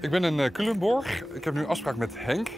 Ik ben in uh, Culemborg. Ik heb nu een afspraak met Henk.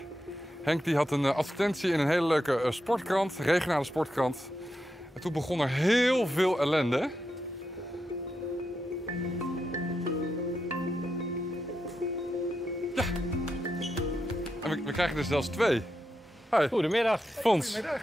Henk die had een uh, advertentie in een hele leuke uh, sportkrant, regionale sportkrant. En toen begon er heel veel ellende. Ja. En we, we krijgen er zelfs twee. Hi. Goedemiddag. Fons. Goedemiddag.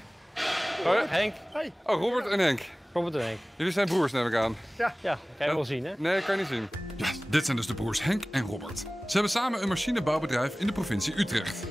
Hoi. Henk. Hoi. Oh, Robert en Henk. Robert en Henk. Jullie zijn broers, neem ik aan. Ja, kan je wel zien, hè? Nee, kan je niet zien. Ja, dit zijn dus de broers Henk en Robert. Ze hebben samen een machinebouwbedrijf in de provincie Utrecht.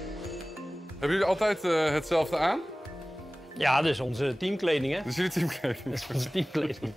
Hebben jullie altijd uh, hetzelfde aan? Ja, dat is onze teamkleding, hè? Dat is jullie teamkleding. Dat is onze teamkleding.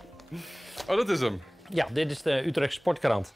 Oh, dat is hem. Ja, dit is de Utrecht Sportkrant.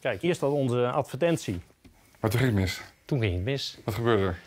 Kijk, hier staat onze advertentie. Maar toen ging het mis. Toen ging het mis. Wat gebeurde er?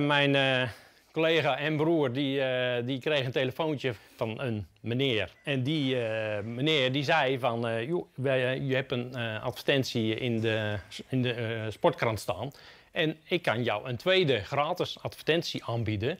Uh, mijn uh, collega en broer die, uh, die kreeg een telefoontje van een meneer. En die meneer die zei van, joh, wij, je hebt een advertentie in de, in de sportkrant staan. En ik kan jou een tweede gratis advertentie aanbieden.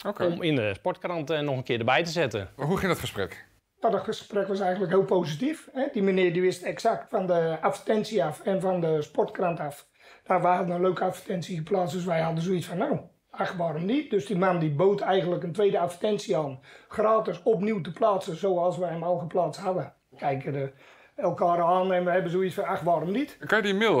Okay. Om in de sportkrant nog een keer erbij te zetten. Maar hoe ging dat gesprek? Nou, dat gesprek was eigenlijk heel positief. Hè? Die meneer die wist exact van de advertentie af en van de sportkrant af. Daar we hadden een leuke advertentie geplaatst, dus wij hadden zoiets van, nou, ach, waarom niet? Dus die man die bood eigenlijk een tweede advertentie aan, gratis opnieuw te plaatsen zoals wij hem al geplaatst hadden. Kijken de, elkaar aan en we hebben zoiets van, ach, waarom niet? Kan je die mail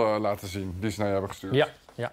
uh, laten zien die ze naar je hebben gestuurd? Ja, ja.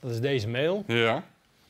Dat is deze mail. Ja.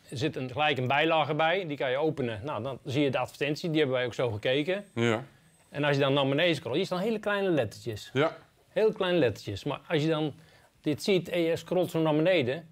Er zit een, gelijk een bijlage bij, die kan je openen. Nou, dan zie je de advertentie, die hebben wij ook zo gekeken. Ja. En als je dan naar beneden scrolt, hier staan hele kleine lettertjes. Ja. Heel kleine lettertjes. Maar als je dan dit ziet en je scrolt zo naar beneden,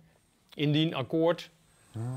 indien akkoord.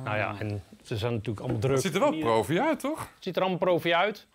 Nou ja, en ze zijn natuurlijk allemaal druk. Het ziet er wel profi uit, toch? Het ziet er allemaal profi uit.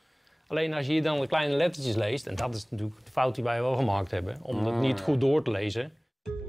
Alleen als je hier dan de kleine lettertjes leest, en dat is natuurlijk de fout die wij wel gemaakt hebben, om dat niet goed door te lezen.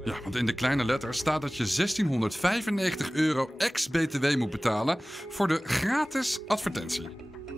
Ja, want in de kleine letters staat dat je 1695 euro ex-BTW moet betalen voor de gratis advertentie.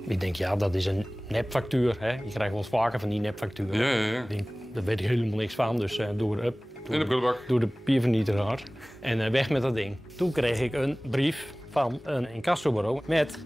Ik denk, ja, dat is een nepfactuur. Hè? Je krijgt wel eens vaker van die nepfacturen. Ja, ja, ja. Ik denk, daar weet ik helemaal niks van, dus uh, door, up, door, In de prullenbak. door de biervernieteraar. En uh, weg met dat ding. Toen kreeg ik een brief van een incassobureau met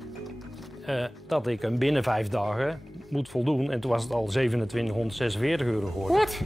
uh, dat ik hem binnen vijf dagen moet voldoen. En toen was het al 2746 euro geworden. Wat?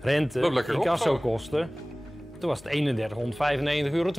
Rente, incassokosten. Toen was het 3195,20 euro.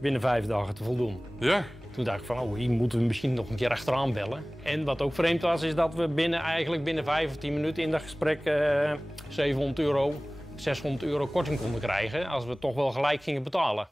Binnen vijf dagen te voldoen. Ja. Toen dacht ik van, oh, hier moeten we misschien nog een keer achteraan bellen. En wat ook vreemd was, is dat we binnen, eigenlijk binnen 5 of 10 minuten in dat gesprek uh, 700 euro, 600 euro korting konden krijgen. Als we toch wel gelijk gingen betalen.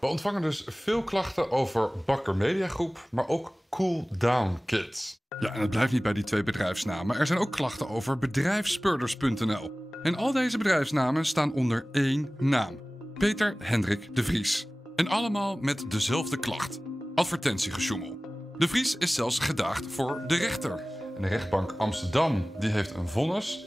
We ontvangen dus veel klachten over Bakker Media Groep, maar ook Cool Down Kids. Ja, en het blijft niet bij die twee bedrijfsnamen. Er zijn ook klachten over bedrijfspeurders.nl. En al deze bedrijfsnamen staan onder één naam. Peter Hendrik de Vries. En allemaal met dezelfde klacht. Advertentiegesjoemel. De Vries is zelfs gedaagd voor de rechter. En de rechtbank Amsterdam die heeft een vonnis.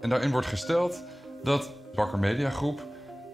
En daarin wordt gesteld dat Bakker Media Groep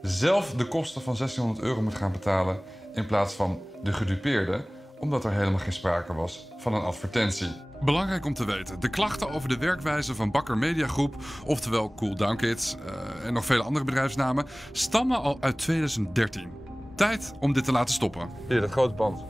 zelf de kosten van 1600 euro moet gaan betalen in plaats van de gedupeerde, omdat er helemaal geen sprake was van een advertentie. Belangrijk om te weten, de klachten over de werkwijze van Bakker Media Groep, oftewel Cool Down Kids uh, en nog vele andere bedrijfsnamen, stammen al uit 2013. Tijd om dit te laten stoppen. Hier, dat grote pand.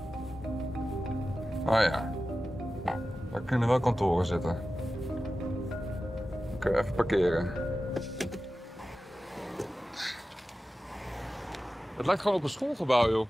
Ah ja, daar kunnen wel kantoren zitten. Kun je even parkeren. Het lijkt gewoon op een schoolgebouw, joh.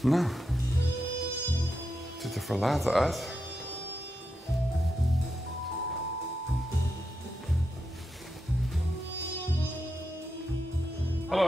Nou, verlaten uit. Hallo.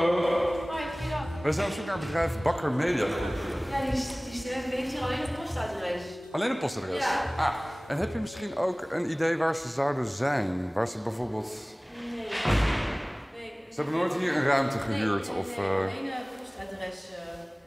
Hoi, goeiedag. Wij zijn op zoek naar het bedrijf Bakker Media Groep. Ja, die, die student heeft hier alleen een postadres. Alleen een postadres? Ja. Ah, en heb je misschien ook een idee waar ze zouden zijn? Waar ze bijvoorbeeld... Nee. nee. Ze hebben nooit hier een ruimte gehuurd nee, of... Nee, uh... alleen een postadres uh, hier.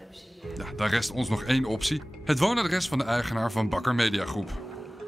Ja, daar rest ons nog één optie. Het woonadres van de eigenaar van Bakker Media Groep.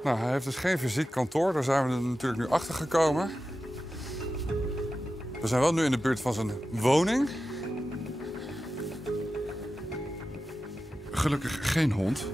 Nou, hij heeft dus geen fysiek kantoor. Daar zijn we er natuurlijk nu achter gekomen. We zijn wel nu in de buurt van zijn woning. gelukkig geen hond.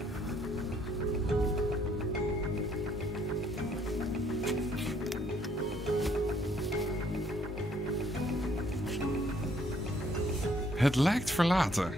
Het lijkt verlaten.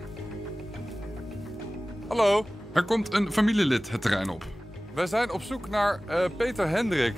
Hallo, er komt een familielid het terrein op. Wij zijn op zoek naar eh, Peter Hendrik.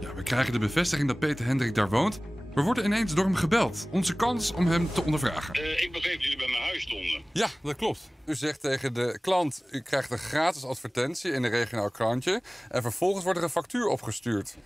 Ja, we krijgen de bevestiging dat Peter Hendrik daar woont. We worden ineens door hem gebeld. Onze kans om hem te ondervragen. Eh, ik begreep dat jullie bij mijn huis stonden. Ja, dat klopt. U zegt tegen de klant, u krijgt een gratis advertentie in een regionaal krantje. En vervolgens wordt er een factuur opgestuurd.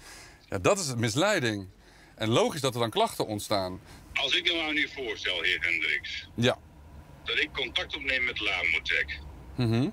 Ja, dat is misleiding. En logisch dat er dan klachten ontstaan. Als ik me nou nu voorstel, heer Hendricks, Ja. dat ik contact opneem met Mhm.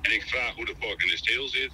en ik vraag hoe de vork in de steel zit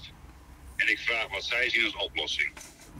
en ik vraag wat zij zien als oplossing.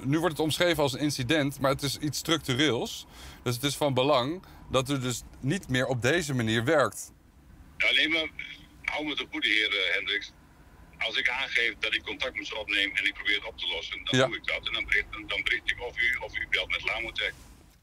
Nu wordt het omschreven als een incident, maar het is iets structureels. Dus het is van belang dat u dus niet meer op deze manier werkt. Alleen maar, hou me te goede, heer eh, Hendricks. Als ik aangeef dat ik contact met ze opneem en ik probeer het op te lossen, dan Ja. doe ik dat. En dan bericht, dan bericht ik of u, of u belt met Lamotec.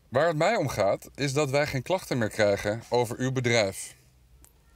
Waar het mij om gaat, is dat wij geen klachten meer krijgen over uw bedrijf.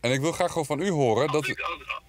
En ik wil graag gewoon van u horen dat Als u... ik, als,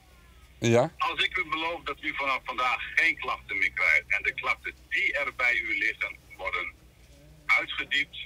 Ja? als ik u beloof dat u vanaf vandaag geen klachten meer krijgt en de klachten die er bij u liggen worden uitgediept,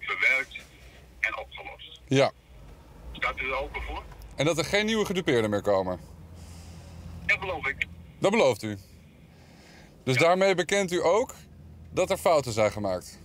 verwerkt en opgelost. Ja. Staat u er open voor? En dat er geen nieuwe gedupeerden meer komen. Dat beloof ik. Dat belooft u. Dus daarmee bekent u ook dat er fouten zijn gemaakt.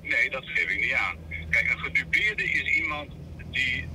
Nee, dat geef ik niet aan. Kijk, een gedupeerde is iemand die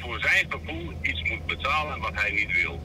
voor zijn gevoel iets moet betalen wat hij niet wil.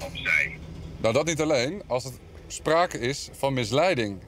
Of zij. Nou, dat niet alleen. Als het sprake is van misleiding.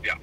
Ja.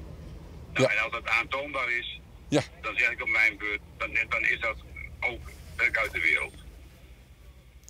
Nou, Ja. En als dat aantoonbaar is, Ja, dan zeg ik op mijn beurt, dan, dan is dat ook werk uit de wereld.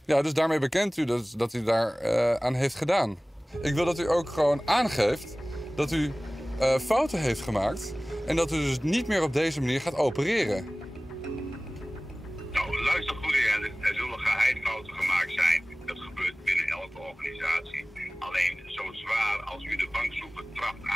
ja dus daarmee bekent u dat, dat u daar eh, aan heeft gedaan. Ik wil dat u ook gewoon aangeeft dat u eh, fouten heeft gemaakt. En dat u dus niet meer op deze manier gaat opereren.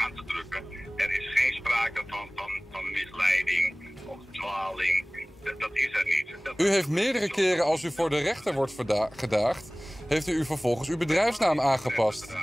Aan te drukken, er is geen sprake van, van, van misleiding of dwaling. Dat, dat is er niet. Dat- U heeft meerdere keren als u voor de rechter wordt gedaagd, heeft u, u vervolgens uw bedrijfsnaam aangepast.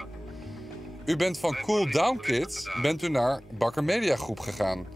U bent van Cool Down Kids, bent u naar Bakker Media Groep gegaan.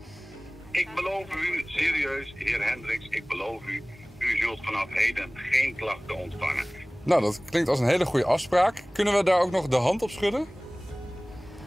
Ik beloof u, serieus, heer Hendricks, ik beloof u, u zult vanaf heden geen klachten ontvangen. Nou, dat klinkt als een hele goede afspraak. Kunnen we daar ook nog de hand op schudden?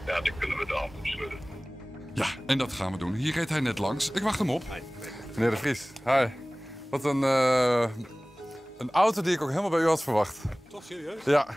Ja, daar kunnen we de hand op schudden. Ja, en dat gaan we doen. Hier reed hij net langs. Ik wacht hem op. Meneer de Vries, hi. Wat een, eh, een auto die ik ook helemaal bij u had verwacht. Toch serieus? Ja. Eh,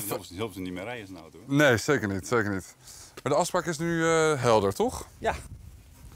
v- Hilversum, Hilversum niet meer rijden is een auto. nee, zeker niet, zeker niet. Maar de afspraak is nu eh, helder, toch? Ja,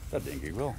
dat denk ik wel.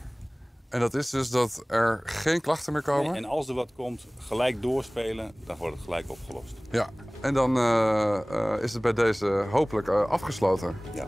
En dat is dus dat er geen klachten meer komen. En als er wat komt, gelijk doorspelen, dan wordt het gelijk opgelost. Ja. En dan eh, eh, is het bij deze hopelijk eh, afgesloten. Ja.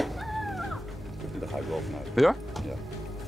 Daar ga ik wel vanuit. Ja? Ja.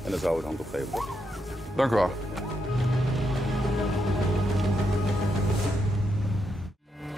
En dan zou ik hand op geven. Dank u wel.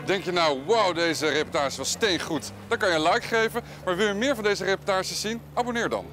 Denk je nou, wow, deze reportage was steengoed. Dan kan je een like geven. Maar wil je meer van deze reportages zien? Abonneer dan.